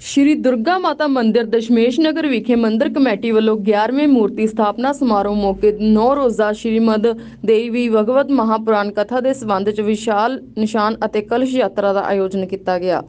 ਸ਼੍ਰੀ ਦੁਰਗਾ ਮਾਤਾ ਮੰਦਿਰ ਦਸ਼ਮੇਸ਼ ਨਗਰ ਵਿਖੇ ਮੰਦਿਰ ਕਮੇਟੀ ਵੱਲੋਂ 11ਵੇਂ ਮੂਰਤੀ ਸਥਾਪਨਾ ਸਮਾਰੋਹ ਮੌਕੇ 9 ਰੋਜ਼ਾ ਸ਼੍ਰੀਮਦ ਦੇਵੀ ਭਗਵਤ ਮਹਾਪੁਰਾਣ ਕਥਾ ਦੇ ਸੰਬੰਧ ਚ ਵਿਸ਼ਾਲ ਨਿਸ਼ਾਨ ਅਤੇ ਕਲਸ਼ ਯਾਤਰਾ ਦਾ ਆਯੋਜਨ ਕੀਤਾ ਗਿਆ।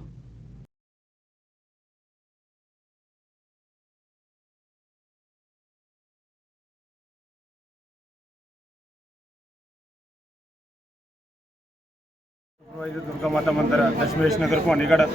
ਦੁਰਗਾ ਮਾਤਾ ਮੰਦਿਰ ਦਸ਼ਮੇਸ਼ ਨਗਰ ਭਵਾਨੀਗੜ੍ਹ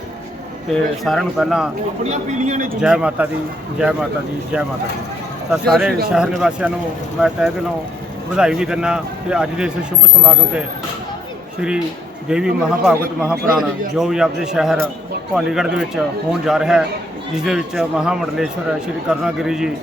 ਤੇ ਸਾਰਿਆਂ ਨੂੰ ਪਹਿਲਾਂ ਜੈ ਮਾਤਾ ਦੀ ਜੈ ਮਾਤਾ ਦੀ ਜੈ ਮਾਤਾ ਦੀ। ਤਾਂ ਸਾਰੇ ਸ਼ਹਿਰ ਨਿਵਾਸੀਆਂ ਨੂੰ ਮੈਂ ਤਹਿ ਦਿਲੋਂ ਵਧਾਈ ਵੀ ਦਿੰਦਾ ਤੇ ਅੱਜ ਦੇ ਇਸ ਸ਼ੁਭ ਸਮਾਗਮ ਤੇ ਸ੍ਰੀ ਦੇਵੀ ਮਹਾਭਾਗਵਤ ਮਹਾਪੁਰਾਣ ਜੋ ਵੀ ਆਪਦੇ ਸ਼ਹਿਰ ਭਵਾਨੀਗੜ੍ਹ ਦੇ ਵਿੱਚ ਹੋਣ ਜਾ ਰਿਹਾ ਹੈ ਜਿਸ ਦੇ ਵਿੱਚ ਮਹਾਮੰਡਲੇਸ਼ਵਰ ਸ੍ਰੀ ਕਰੁਣਾਗਿਰੀ ਜੀ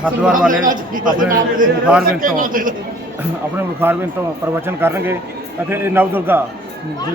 ਹਰਿਦੁਆਰ ਵਾਲੇ ਆਪਣੇ ਮੁਖਾਰਬਿੰਦ ਤੋਂ ਆਪਣੇ ਮੁਖਾਰਬਿੰਦ ਤੋਂ ਪ੍ਰਵਚਨ ਕਰਨਗੇ ਅਤੇ ਇਹ ਨਵ ਦੁਰਗਾ ਜ-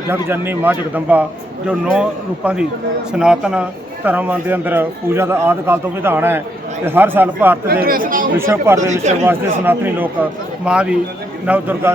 ਜਗ ਜਨਨੀ ਮਾਂ ਜਗਦੰਬਾ ਜੋ ਨੌ ਰੂਪਾਂ ਦੀ ਸਨਾਤਨ ਧਰਮ ਦੇ ਅੰਦਰ ਪੂਜਾ ਦਾ ਆਦਿ ਕਾਲ ਤੋਂ ਵਿਧਾਨ ਹੈ ਤੇ ਹਰ ਸਾਲ ਭਾਰਤ ਦੇ ਵਿਸ਼ਵ ਭਰ ਦੇ ਵਿੱਚ ਵਸਦੇ ਸਨਾਤਨੀ ਲੋਕ ਮਾਂ ਦੀ ਨਵ ਦੁਰਗਾ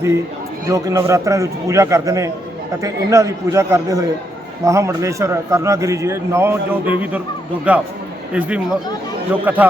ਦੀ, ਜੋ ਕਿ ਨਵਰਾਤਰਿਆਂ ਦੇ ਵਿੱਚ ਪੂਜਾ ਕਰਦੇ ਨੇ ਅਤੇ ਇਹਨਾਂ ਦੀ ਪੂਜਾ ਕਰਦੇ ਹੋਏ ਮਹਾਮੰਡਲੇਸ਼ਵਰ ਕਰਨਾਗਿਰੀ ਜੀ, ਨੌ ਜੋ ਦੇਵੀ ਦੁਰ- ਦੁਰਗਾ, ਇਸ ਦੀ ਮ- ਜੋ ਕਥਾ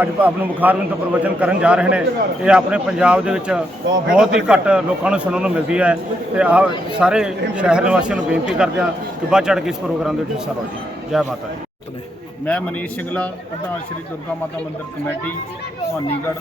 ਅੱਜ ਆਪ ਨੂੰ ਮੁਖਾਰਬਿੰਦ ਤੋਂ ਪ੍ਰਵਚਨ ਕਰਨ ਜਾ ਰਹੇ ਨੇ, ਇਹ ਆਪਣੇ ਪੰਜਾਬ ਦੇ ਵਿੱਚ ਬਹੁਤ ਹੀ ਘੱਟ ਲੋਕਾਂ ਨੂੰ ਸੁਣਨ ਨੂੰ ਮਿਲਦੀ ਹੈ ਤੇ ਆ ਸਾਰੇ ਸ਼ਹਿਰ ਨਿਵਾਸੀਆਂ ਨੂੰ ਬੇਨਤੀ ਕਰਦੇ ਹਾਂ ਕਿ ਵੱਧ ਚੜ੍ਹ ਕੇ ਇਸ ਪ੍ਰੋਗਰਾਮ ਦੇ ਵਿੱਚ ਹਿੱਸਾ ਲਓ ਜੀ। ਜੈ ਮਾਤਾ ਦੀ। ਮੈਂ ਮਨੀਸ਼ ਸਿੰਗਲਾ, ਪ੍ਰਧਾਨ ਸ਼੍ਰੀ ਦੁਰਗਾ ਮਾਤਾ ਮੰਦਿਰ ਕਮੇਟੀ, ਭਵਾਨੀਗੜ੍ਹ।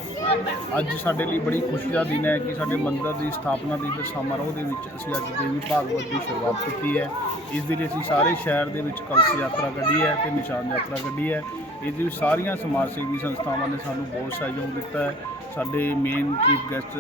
ਅੱਜ ਸਾਡੇ ਲਈ ਬੜੀ ਖੁਸ਼ੀ ਦਾ ਦਿਨ ਹੈ ਕਿ ਸਾਡੇ ਮੰਦਿਰ ਦੀ ਸਥਾਪਨਾ ਦਿਵਸ ਸਮਾਰੋਹ ਦੇ ਵਿੱਚ ਅਸੀਂ ਅੱਜ ਦੇਵੀ ਭਾਗਵਤ ਦੀ ਸ਼ੁਰੂਆਤ ਕੀਤੀ ਹੈ। ਇਸ ਦੇ ਲਈ ਅਸੀਂ ਸਾਰੇ ਸ਼ਹਿਰ ਦੇ ਵਿੱਚ ਕਲਸ਼ ਯਾਤਰਾ ਕੱਢੀ ਹੈ ਤੇ ਨਿਸ਼ਾਨ ਯਾਤਰਾ ਕੱਢੀ ਹੈ। ਇਸ ਦੇ ਵਿੱਚ ਸਾਰੀਆਂ ਸਮਾਜ ਸੇਵੀ ਸੰਸਥਾਵਾਂ ਨੇ ਸਾਨੂੰ ਬਹੁਤ ਸਹਿਯੋਗ ਦਿੱਤਾ ਹੈ। ਸਾਡੇ main chief guest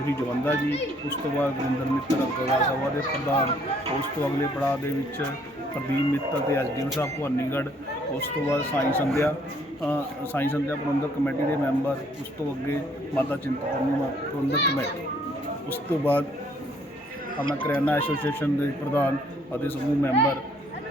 Shri Jawanda ji, ਉਸ ਤੋਂ ਬਾਅਦ ਗੁਰਿੰਦਰ ਮਿੱਤਰ ਅਗਰਵਾਲ ਸਭਾ ਦੇ ਪ੍ਰਧਾਨ, ਉਸ ਤੋਂ ਅਗਲੇ ਪੜਾਅ ਦੇ ਵਿੱਚ ਪ੍ਰਦੀਪ ਮਿੱਤਲ ਤੇ ਐਸਡੀਐਮ ਸਾਹਿਬ ਭਵਾਨੀਗੜ੍ਹ, ਉਸ ਤੋਂ ਬਾਅਦ ਸਾਈ ਸੰਧਿਆ ਸਾਈ ਸੰਧਿਆ ਪ੍ਰਬੰਧਕ ਕਮੇਟੀ ਦੇ ਮੈਂਬਰ, ਉਸ ਤੋਂ ਅੱਗੇ ਮਾਤਾ ਚਿੰਤਪੁਰਨੀ ਮਾ- ਪ੍ਰਬੰਧਕ ਕਮੇਟੀ। ਉਸ ਤੋਂ ਬਾਅਦ ਆਪਣਾ ਕਰਿਆਨਾ ਐਸੋਸੀਏਸ਼ਨ ਦੇ ਪ੍ਰਧਾਨ ਅਤੇ ਸਮੂਹ ਮੈਂਬਰ,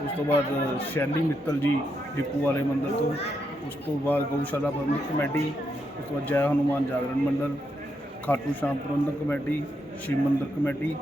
ਉਸ ਤੋਂ ਬਾਅਦ ਸ਼ੈਲੀ ਮਿੱਤਲ ਜੀ, ਡਿਪੂ ਵਾਲੇ ਮੰਦਰ ਤੋਂ, ਉਸ ਤੋਂ ਬਾਅਦ ਗਊਸ਼ਾਲਾ ਪ੍ਰਬੰਧਕ ਕਮੇਟੀ, ਉਸ ਤੋਂ ਬਾਅਦ ਜੈ ਹਨੂਮਾਨ ਜਾਗਰਣ ਮੰਡਲ ਖਾਟੂ ਸ਼ਾਮ ਪ੍ਰਬੰਧਕ ਕਮੇਟੀ ਸ਼ਿਵ ਮੰਦਿਰ ਕਮੇਟੀ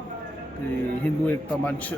ਤੇ ਹਿੰਦੂ ਏਕਤਾ ਮੰਚ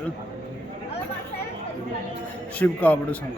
ਸ਼ਿਵ ਕਾਵੜ ਸੰਘ।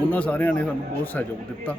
ਉਹਨਾਂ ਸਾਰਿਆਂ ਨੇ ਸਾਨੂੰ ਬਹੁਤ ਸਹਿਯੋਗ ਦਿੱਤਾ।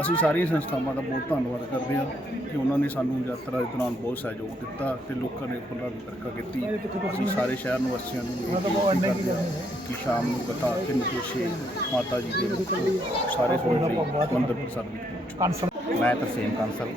ਅਸੀਂ ਸਾਰੀਆਂ ਸੰਸਥਾਵਾਂ ਦਾ ਬਹੁਤ ਧੰਨਵਾਦ ਕਰਦੇ ਹਾਂ ਕਿ ਉਹਨਾਂ ਨੇ ਸਾਨੂੰ ਯਾਤਰਾ ਦੇ ਦੌਰਾਨ ਬਹੁਤ ਸਹਿਯੋਗ ਦਿੱਤਾ ਤੇ ਲੋਕਾਂ ਨੇ ਫੁੱਲਾਂ ਦੀ ਵਰਖਾ ਕੀਤੀ। ਅਸੀਂ ਸਾਰੇ ਸ਼ਹਿਰ ਨਿਵਾਸੀਆਂ ਨੂੰ ਇਹ ਬੇਨਤੀ ਕਰਦੇ ਹਾਂ ਕਿ ਸ਼ਾਮ ਨੂੰ ਕਥਾ ਤਿੰਨ ਤੋਂ ਛੇ ਮਾਤਾ ਜੀ ਦੇ ਸਾਰੇ ਸੁਣਨ ਮੰਦਿਰ ਪ੍ਰਸਾਦ ਵਿੱਚ ਪਹੁੰਚੋ। ਮੈਂ ਤਰਸੇਮ ਕੰਸਲ,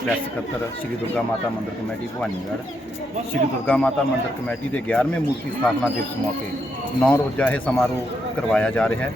ਪ੍ਰੈਸ ਸਕੱਤਰ ਸ੍ਰੀ ਦੁਰਗਾ ਮਾਤਾ ਮੰਦਿਰ ਕਮੇਟੀ, ਭਵਾਨੀਗੜ੍ਹ। ਸ੍ਰੀ ਦੁਰਗਾ ਮਾਤਾ ਮੰਦਿਰ ਕਮੇਟੀ ਦੇ 11ਵੇਂ ਮੂਰਤੀ ਸਥਾਪਨਾ ਦਿਵਸ ਮੌਕੇ ਨੌ ਰੋਜ਼ਾ ਇਹ ਸਮਾਰੋਹ ਕਰਵਾਇਆ ਜਾ ਰਿਹਾ ਹੈ,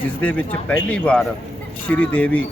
ਜਿਸ ਦੇ ਵਿੱਚ ਪਹਿਲੀ ਵਾਰ ਸ੍ਰੀ ਦੇਵੀ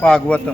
ਭਾਗਵਤ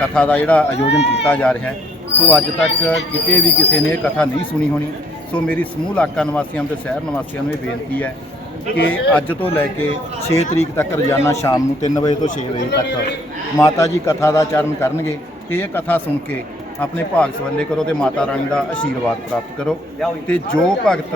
ਕਥਾ ਦਾ ਜਿਹੜਾ ਆਯੋਜਨ ਕੀਤਾ ਜਾ ਰਿਹਾ ਹੈ। ਸੋ ਅੱਜ ਤੱਕ ਕਿਤੇ ਵੀ ਕਿਸੇ ਨੇ ਇਹ ਕਥਾ ਨਹੀਂ ਸੁਣੀ ਹੋਣੀ। ਸੋ ਮੇਰੀ ਸਮੂਹ ਇਲਾਕਾ ਨਿਵਾਸੀਆਂ ਤੇ ਸ਼ਹਿਰ ਨਿਵਾਸੀਆਂ ਨੂੰ ਇਹ ਬੇਨਤੀ ਹੈ ਕਿ ਅੱਜ ਤੋਂ ਲੈ ਕੇ 6 ਤਰੀਕ ਤੱਕ ਰੋਜ਼ਾਨਾ ਸ਼ਾਮ ਨੂੰ 3 ਵਜੇ ਤੋਂ 6 ਵਜੇ ਤੱਕ ਮਾਤਾ ਜੀ ਕਥਾ ਦਾ ਚਰਨ ਕਰਨਗੇ ਤੇ ਇਹ ਕਥਾ ਸੁਣ ਕੇ ਆਪਣੇ ਭਾਗ ਸਵੱਲੇ ਕਰੋ ਤੇ ਮਾਤਾ ਰਾਣੀ ਦਾ ਆਸ਼ੀਰਵਾਦ ਪ੍ਰਾਪਤ ਕਰੋ। ਤੇ ਜੋ ਭਗਤ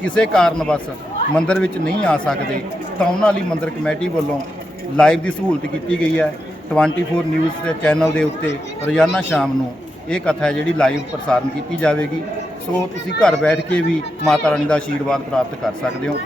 ਕਿਸੇ ਕਾਰਨ ਵਸ ਮੰਦਿਰ ਵਿੱਚ ਨਹੀਂ ਆ ਸਕਦੇ, ਤਾਂ ਉਹਨਾਂ ਲਈ ਮੰਦਿਰ ਕਮੇਟੀ ਵੱਲੋਂ ਲਾਈਵ ਦੀ ਸਹੂਲਤ ਕੀਤੀ ਗਈ ਹੈ। 24 ਨਿਊਜ਼ ਦੇ ਚੈਨਲ ਦੇ ਉੱਤੇ ਰੋਜ਼ਾਨਾ ਸ਼ਾਮ ਨੂੰ ਇਹ ਕਥਾ ਹੈ ਜਿਹੜੀ ਲਾਈਵ ਪ੍ਰਸਾਰਣ ਕੀਤੀ ਜਾਵੇਗੀ। ਸੋ ਤੁਸੀਂ ਘਰ ਬੈਠ ਕੇ ਵੀ ਮਾਤਾ ਰਾਣੀ ਦਾ ਆਸ਼ੀਰਵਾਦ ਪ੍ਰਾਪਤ ਕਰ ਸਕਦੇ ਹੋ।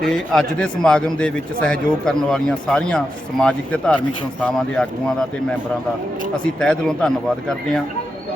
ਤੇ ਅੱਜ ਦੇ ਸਮਾਗਮ ਦੇ ਵਿੱਚ ਸਹਿਯੋਗ ਕਰਨ ਵਾਲੀਆਂ ਸਾਰੀਆਂ ਸਮਾਜਿਕ ਤੇ ਧਾਰਮਿਕ ਸੰਸਥਾਵਾਂ ਦੇ ਆਗੂਆਂ ਦਾ ਤੇ ਮੈਂਬਰਾਂ ਦਾ ਅਸੀਂ ਤਹਿ ਦਿਲੋਂ ਧੰਨਵਾਦ ਕਰਦੇ ਹਾਂ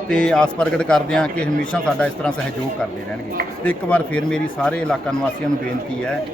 ਤੇ ਆਸ ਪ੍ਰਗਟ ਕਰਦੇ ਹਾਂ ਕਿ ਹਮੇਸ਼ਾ ਸਾਡਾ ਇਸ ਤਰ੍ਹਾਂ ਸਹਿਯੋਗ ਕਰਦੇ ਰਹਿਣਗੇ। ਤੇ ਇੱਕ ਵਾਰ ਫਿਰ ਮੇਰੀ ਸਾਰੇ ਇਲਾਕਾ ਨਿਵਾਸੀਆਂ ਨੂੰ ਬੇਨਤੀ ਹੈ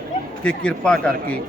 ਕਿ ਕਿਰਪਾ ਕਰਕੇ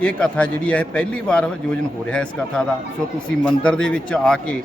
ਇਹ ਕਥਾ ਜਿਹੜੀ ਹੈ, ਇਹ ਪਹਿਲੀ ਵਾਰ ਆਯੋਜਨ ਹੋ ਰਿਹਾ ਹੈ ਇਸ ਕਥਾ ਦਾ। ਸੋ ਤੁਸੀਂ ਮੰਦਿਰ ਦੇ ਵਿੱਚ ਆ ਕੇ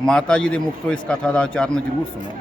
ਮਾਤਾ ਜੀ ਦੇ ਮੁਖ ਤੋਂ ਇਸ ਕਥਾ ਦਾ ਉਚਾਰਨ ਜ਼ਰੂਰ ਸੁਣੋ।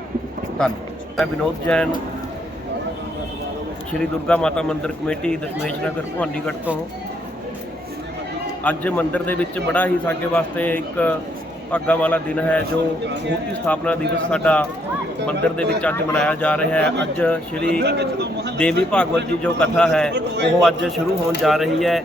ਧੰਨਵਾਦ। ਮੈਂ ਵਿਨੋਦ ਜੈਨ ਸ਼੍ਰੀ ਦੁਰਗਾ ਮਾਤਾ ਮੰਦਿਰ ਕਮੇਟੀ ਦਸ਼ਮੇਸ਼ ਨਗਰ ਭਵਾਨੀਗੜ੍ਹ ਤੋਂ। ਅੱਜ ਮੰਦਿਰ ਦੇ ਵਿੱਚ ਬੜਾ ਹੀ ਸਾਡੇ ਵਾਸਤੇ ਇੱਕ ਭਾਗਾਂ ਵਾਲਾ ਦਿਨ ਹੈ ਜੋ ਮੂਰਤੀ ਸਥਾਪਨਾ ਦਿਵਸ ਸਾਡਾ ਮੰਦਿਰ ਦੇ ਵਿੱਚ ਅੱਜ ਮਨਾਇਆ ਜਾ ਰਿਹਾ ਹੈ। ਅੱਜ ਸ਼੍ਰੀ ਦੇਵੀ ਭਾਗਵਤ ਜੀ ਜੋ ਕਥਾ ਹੈ, ਉਹ ਅੱਜ ਸ਼ੁਰੂ ਹੋਣ ਜਾ ਰਹੀ ਹੈ।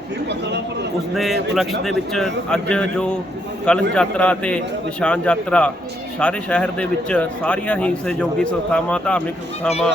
ਉਸ ਦੇ ਉਪਲਕਸ਼ ਦੇ ਵਿੱਚ ਅੱਜ ਜੋ ਕਲਸ਼ ਯਾਤਰਾ ਤੇ ਨਿਸ਼ਾਨ ਯਾਤਰਾ, ਸਾਰੇ ਸ਼ਹਿਰ ਦੇ ਵਿੱਚ ਸਾਰੀਆਂ ਹੀ ਸਹਿਯੋਗੀ ਸੰਸਥਾਵਾਂ, ਧਾਰਮਿਕ ਸੰਸਥਾਵਾਂ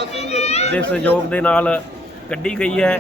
ਦੇ ਸਹਿਯੋਗ ਦੇ ਨਾਲ ਕੱਢੀ ਗਈ ਹੈ।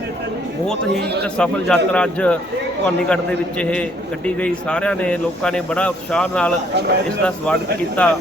ਬਹੁਤ ਹੀ ਇੱਕ ਸਫਲ ਯਾਤਰਾ ਅੱਜ ਭਵਾਨੀਗੜ੍ਹ ਦੇ ਵਿੱਚ ਇਹ ਕੱਢੀ ਗਈ। ਸਾਰਿਆਂ ਨੇ ਲੋਕਾਂ ਨੇ ਬੜਾ ਉਤਸ਼ਾਹ ਨਾਲ ਇਸ ਦਾ ਸਵਾਗਤ ਕੀਤਾ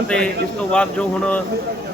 ਅਤੇ ਇਸ ਤੋਂ ਬਾਅਦ ਜੋ ਹੁਣ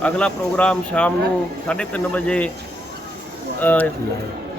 ਅਗਲਾ ਪ੍ਰੋਗਰਾਮ ਸ਼ਾਮ ਨੂੰ 3:30 ਵਜੇ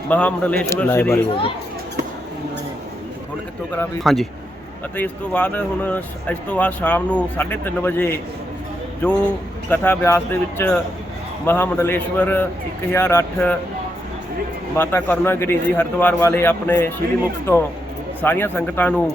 ਮਹਾਮੰਡਲੇਸ਼ਵਰ ਸ਼੍ਰੀ ਹੁਣ ਕਿੱਥੋਂ ਕਰਾਂ ਵੀ ਹਾਂਜੀ। ਅਤੇ ਇਸ ਤੋਂ ਬਾਅਦ ਹੁਣ ਇਸ ਤੋਂ ਬਾਅਦ ਸ਼ਾਮ ਨੂੰ 3:30 ਵਜੇ ਜੋ ਕਥਾ ਵਿਆਸ ਦੇ ਵਿੱਚ ਮਹਾਮੰਡਲੇਸ਼ਵਰ 1008 ਮਾਤਾ ਕਰੁਣਾਗਿਰੀ ਜੀ ਹਰਿਦੁਆਰ ਵਾਲੇ ਆਪਣੇ ਸ਼੍ਰੀ ਮੁਖ ਤੋਂ ਸਾਰੀਆਂ ਸੰਗਤਾਂ ਨੂੰ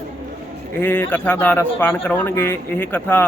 ਇਹ ਕਥਾ ਦਾ ਰਸਪਾਨ ਕਰਾਉਣਗੇ। ਇਹ ਕਥਾ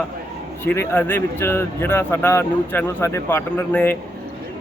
ਸ਼੍ਰੀ ਇਹਦੇ ਵਿੱਚ ਜਿਹੜਾ ਸਾਡਾ ਨਿਊਜ਼ ਚੈਨਲ, ਸਾਡੇ ਪਾਰਟਨਰ ਨੇ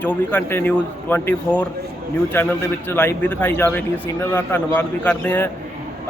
24 ਘੰਟੇ ਨਿਊਜ਼ 24 ਨਿਊਜ਼ ਚੈਨਲ ਦੇ ਵਿੱਚ ਲਾਈਵ ਵੀ ਦਿਖਾਈ ਜਾਵੇਗੀ। ਅਸੀਂ ਇਹਨਾਂ ਦਾ ਧੰਨਵਾਦ ਵੀ ਕਰਦੇ ਹਾਂ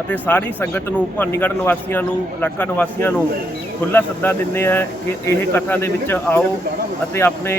ਅਤੇ ਸਾਰੀ ਸੰਗਤ ਨੂੰ ਭਾਨੀਗੜ੍ਹ ਨਿਵਾਸੀਆਂ ਨੂੰ, ਇਲਾਕਾ ਨਿਵਾਸੀਆਂ ਨੂੰ ਖੁੱਲਾ ਸੱਦਾ ਦਿੰਦੇ ਆ ਕਿ ਇਹ ਕਥਾ ਦੇ ਵਿੱਚ ਆਓ ਅਤੇ ਆਪਣੇ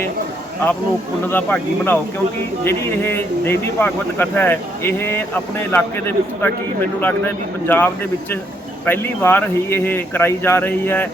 ਆਪ ਨੂੰ ਪੁੰਨ ਦਾ ਭਾਗੀ ਬਣਾਓ, ਕਿਉਂਕਿ ਜਿਹੜੀ ਇਹ ਦੇਵੀ ਭਾਗਵਤ ਕਥਾ ਹੈ, ਇਹ ਆਪਣੇ ਇਲਾਕੇ ਦੇ ਵਿੱਚ ਤਾਂ ਕਿ ਮੈਨੂੰ ਲੱਗਦਾ ਵੀ ਪੰਜਾਬ ਦੇ ਵਿੱਚ ਪਹਿਲੀ ਵਾਰ ਹੀ ਇਹ ਕਰਾਈ ਜਾ ਰਹੀ ਹੈ।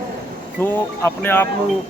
ਸੋ ਆਪਣੇ ਆਪ ਨੂੰ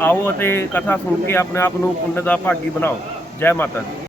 ਆਓ ਅਤੇ ਕਥਾ ਸੁਣ ਕੇ ਆਪਣੇ ਆਪ ਨੂੰ ਪੁੰਨ ਦਾ ਭਾਗੀ ਬਣਾਓ। ਜੈ ਮਾਤਾ ਦੀ।